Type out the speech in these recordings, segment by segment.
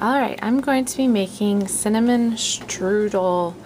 Alright, I'm going to be making cinnamon strudel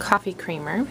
coffee creamer.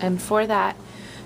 And for that,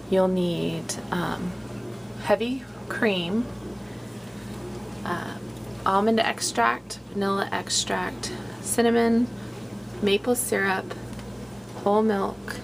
you'll need um, heavy cream, uh, almond extract, vanilla extract, cinnamon, maple syrup, whole milk,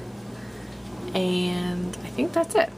and I think that's it.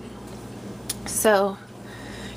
So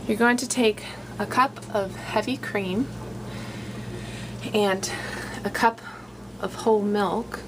you're going to take a cup of heavy cream and a cup of whole milk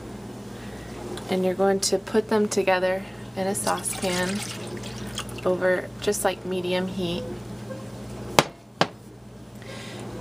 and you're going to put them together in a saucepan over just like medium heat.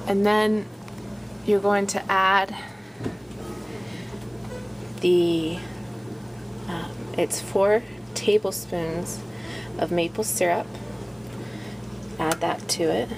And then you're going to add the um, it's four tablespoons of maple syrup. Add that to it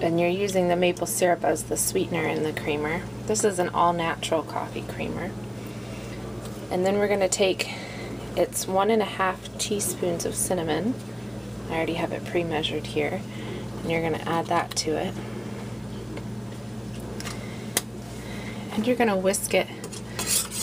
and you're using the maple syrup as the sweetener in the creamer. This is an all-natural coffee creamer. And then we're going to take, it's one and a half teaspoons of cinnamon. I already have it pre-measured here. And you're going to add that to it. And you're going to whisk it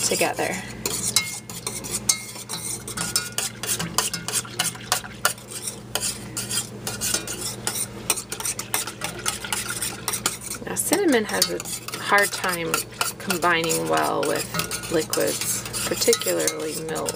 together. Now cinnamon has a hard time combining well with liquids, particularly milk.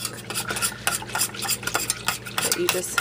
But you just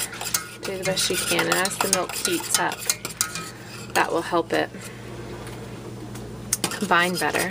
do the best you can and as the milk heats up, that will help it combine better.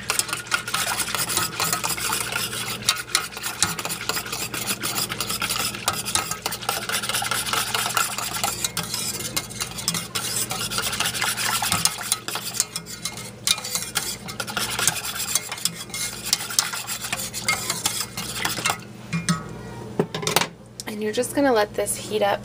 And you're just going to let this heat up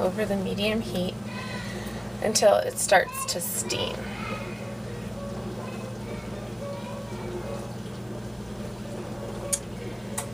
over the medium heat until it starts to steam.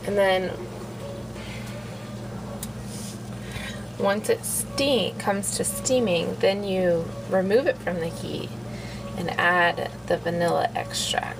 And then once it steam comes to steaming, then you remove it from the heat and add the vanilla extract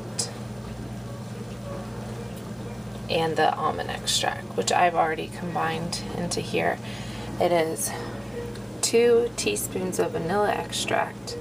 and the almond extract, which I've already combined into here. It is two teaspoons of vanilla extract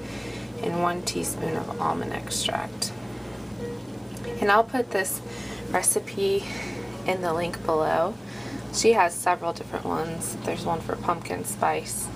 and one teaspoon of almond extract. And I'll put this recipe in the link below. She has several different ones. There's one for pumpkin spice,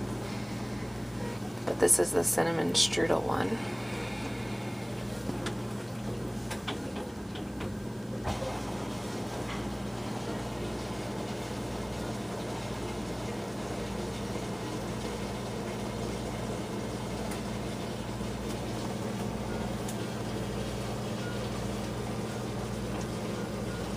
but this is the cinnamon strudel one.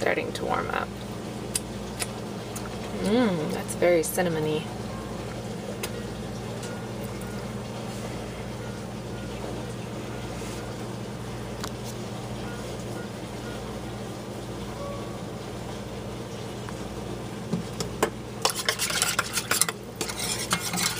Starting to warm up. Mmm, that's very cinnamony.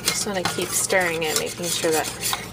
Just want to keep stirring it, making sure that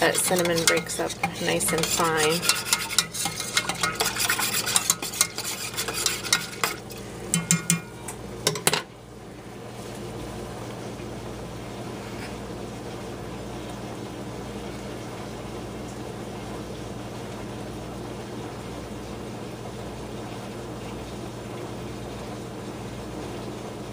that cinnamon breaks up nice and fine.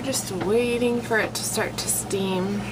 We're just waiting for it to start to steam.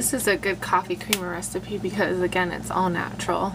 This is a good coffee creamer recipe because again it's all natural.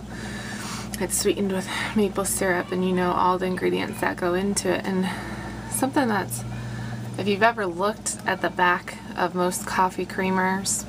it's sweetened with maple syrup and you know all the ingredients that go into it and something that's if you've ever looked at the back of most coffee creamers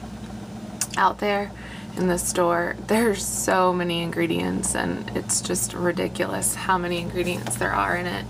out there in the store there's so many ingredients and it's just ridiculous how many ingredients there are in it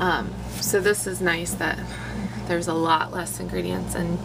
um, so this is nice that there's a lot less ingredients and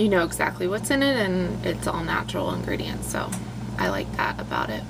you know exactly what's in it and it's all natural ingredients so I like that about it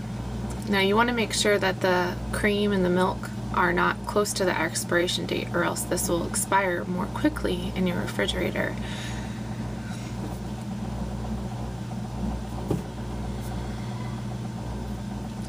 now you want to make sure that the cream and the milk are not close to the expiration date or else this will expire more quickly in your refrigerator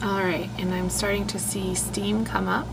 Alright, and I'm starting to see steam come up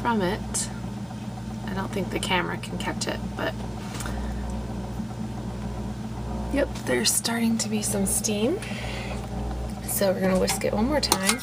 from it. I don't think the camera can catch it, but yep, there's starting to be some steam. So we're gonna whisk it one more time.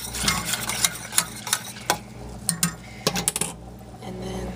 And then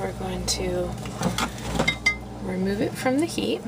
we're going to remove it from the heat.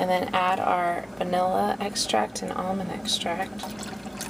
and then add our vanilla extract and almond extract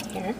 here.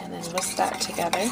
And then whisk that together.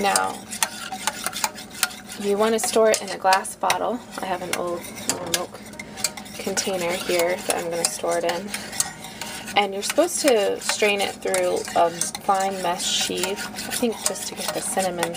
Now, you want to store it in a glass bottle. I have an old milk container here that I'm going to store it in. And you're supposed to strain it through a fine mesh sheave, I think just to get the cinnamon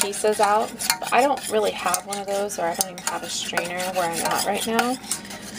pieces out. But I don't really have one of those, or I don't even have a strainer where I'm at right now.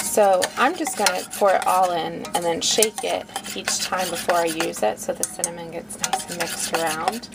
So I'm just going to pour it all in and then shake it each time before I use it so the cinnamon gets nice and mixed around.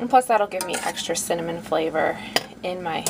And plus that'll give me extra cinnamon flavor in my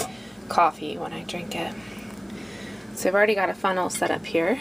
coffee when I drink it. So I've already got a funnel set up here.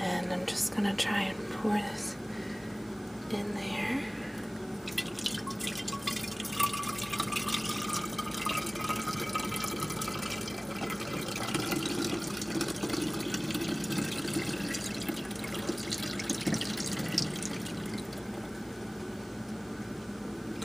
And I'm just going to try and pour this in there.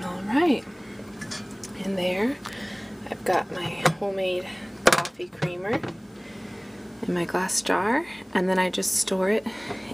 All right, in there I've got my homemade coffee creamer in my glass jar and then I just store it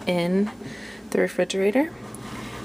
in the refrigerator.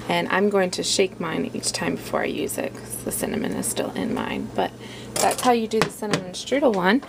And I'm going to shake mine each time before I use it because the cinnamon is still in mine. But that's how you do the cinnamon strudel one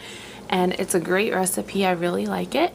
and it's a great recipe. I really like it.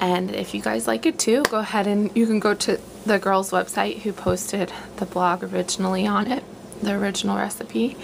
And if you guys like it too go ahead and you can go to the girl's website who posted the blog originally on it the original recipe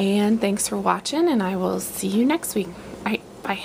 and thanks for watching and I will see you next week. Alright, bye.